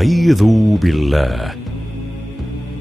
استعيذوا بالله.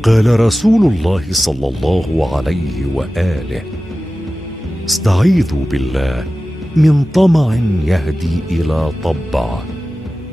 قال رسول الله صلى الله عليه وآله استعيذوا بالله من طمع يهدي إلى طبع.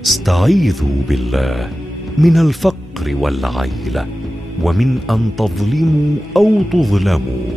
استعيذوا بالله من الفقر والعيلة ومن أن تظلموا أو تظلموا.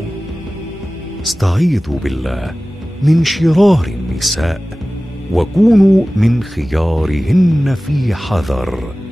استعيذوا بالله من شرار النساء وكونوا من خيارهن في حذر.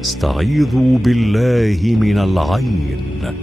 استعيذوا بالله من العين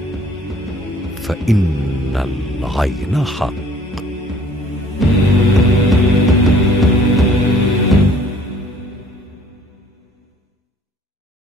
فإن العين حق.